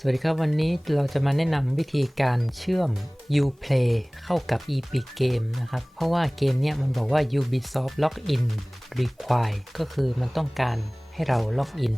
สวัสดีครับ วันนี้เราจะมาแนะนำวิธีการเชื่อม Uplay เข้ากับ Epic Game นะครับ เพราะว่าเกมเนี้ยมันบอกว่า Ubisoft Login Require ก็คือมันต้องการให้เราล็อกอิน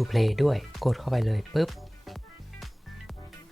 Uplay ด้วย กดเข้าไปเลยปุ๊บ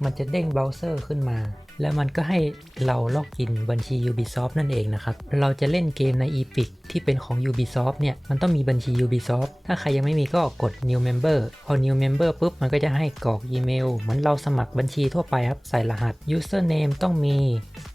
มันจะเด้งเบราว์เซอร์ขึ้นมา แล้วมันก็ให้เราล็อกอินบัญชี Ubisoft นั่นเองนะครับ เราจะเล่นเกมใน Epic ที่เป็นของ Ubisoft เนี่ย มันต้องมีบัญชี Ubisoft ถ้าใครยังไม่มีก็กด New Member พอ New Member ปุ๊บ มันก็จะให้กรอกอีเมล เหมือนเราสมัครบัญชีทั่วไปครับ ใส่รหัส Username ต้องมี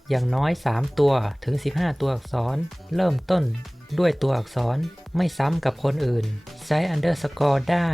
อย่างน้อย 3 ตัวถึง 15 ตัวอักษร เริ่มต้นด้วยตัวอักษรไม่ซ้ำกับคนอื่น ใช้ underscore ได้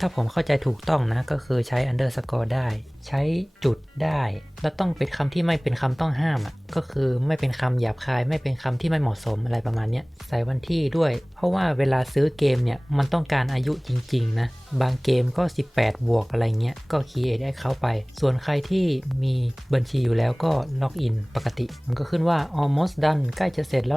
ถ้าผมเข้าใจถูกต้องนะ ก็คือใช้ underscore ได้ ใช้จุดได้ แล้วต้องเป็นคำที่ไม่เป็นคำต้องห้ามอะก็คือไม่เป็นคำหยาบคาย ไม่เป็นคำที่ไม่เหมาะสมอะไรประมาณนี้ใส่วันที่ด้วย เพราะว่าเวลาซื้อเกมเนี่ยมันต้องการอายุจริงๆนะ บางเกมก็ 18 บวกอะไรเงี้ย ก็คีเอได้เข้าไป ส่วนใครที่มีบัญชีอยู่แล้วก็ล็อกอินปกติ มันก็ขึ้นว่า almost done ใกล้จะเสร็จแล้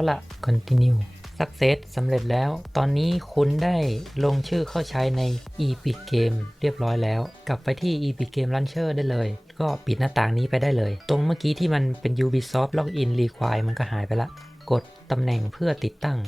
วล่ะ continue Success สำเร็จแล้ว ตอนนี้คุณได้ลงชื่อเข้าใช้ใน Epic Game เรียบร้อยแล้ว กลับไปที่ Epic Game Launcher ได้เลย ก็ปิดหน้าต่างนี้ไปได้เลย ตรงเมื่อกี้ที่มันเป็น Ubisoft Login Require มันก็หายไปละ กดตำแหน่งเพื่อติดตั้ง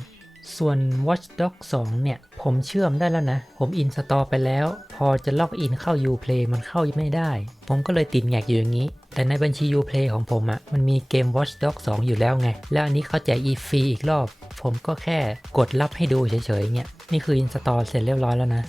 ส่วน Watch Dog 2เนี่ย ผมเชื่อมได้แล้วนะ ผมอินสตอลไปแล้ว พอจะล็อกอินเข้า Uplay มันเข้าไม่ได้ ผมก็เลยติดแงกอยู่อย่างนี้ แต่ในบัญชี Uplay ของผมอะ่ะ มันมีเกม Watch Dog 2อยู่แล้วไง แล้วอันนี้เขาแจก e ฟรีอีกรอบ ผมก็แค่กดรับให้ดูเฉยๆเนี่ยนี่คืออินสตอลเสร็จเรียบร้อยแล้วนะ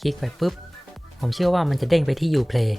คลิกไปปุ๊บ ผมเชื่อว่ามันจะเด้งไปที่ Uplay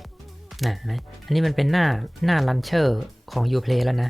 นะนะอันนี้มันเป็นหน้าหน้า Launcher ของ Uplay แล้วนะ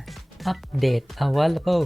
Update available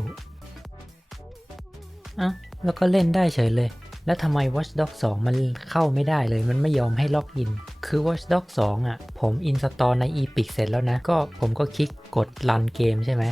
อะแล้วก็เล่นได้เฉยเลย แล้วทำไม Watch Dog 2มันเข้าไม่ได้เลย มันไม่ยอมให้ล็อกอิน คือ Watch Dog 2อะ ผมอินสตอลใน Epic เสร็จแล้วนะ ก็ผมก็คลิกกดรันเกมใช่ไหม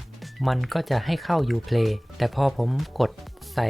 มันก็จะให้เข้า Uplay แต่พอผมกด ใส่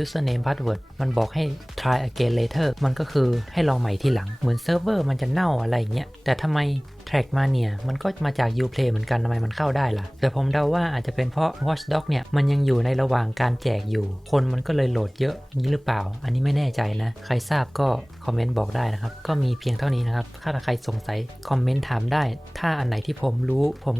username password มันบอกให้ try again later มันก็คือให้ลองใหม่ทีหลัง เหมือนเซิร์ฟเวอร์มันจะเน่าอะไรอย่างเงี้ย แต่ทำไม Track มาเนี่ย มันก็มาจาก Uplay เหมือนกันทำไมมันเข้าได้ล่ะ แต่ผมเดาว่าอาจจะเป็นเพราะ Watchdog เนี่ย มันยังอยู่ในระหว่างการแจกอยู่ คนมันก็เลยโหลดเยอะนี้หรือเปล่า อันนี้ไม่แน่ใจนะ ใครทราบก็คอมเมนต์บอกได้นะครับ ก็มีเพียงเท่านี้นะครับ ถ้าใครสงสัยคอมเมนต์ถามได้ ถ้าอันไหนที่ผมรู้ ผม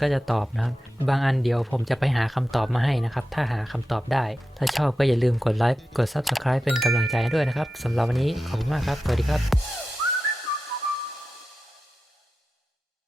ก็จะตอบนะครับ บางอันเดียวผมจะไปหาคำตอบมาให้นะครับ ถ้าหาคำตอบได้ ถ้าชอบก็อย่าลืมกดไลค์ กด Subscribe เป็นกำลังใจด้วยนะครับสำหรับวันนี้ขอบคุณมากครับ สวัสดีครับ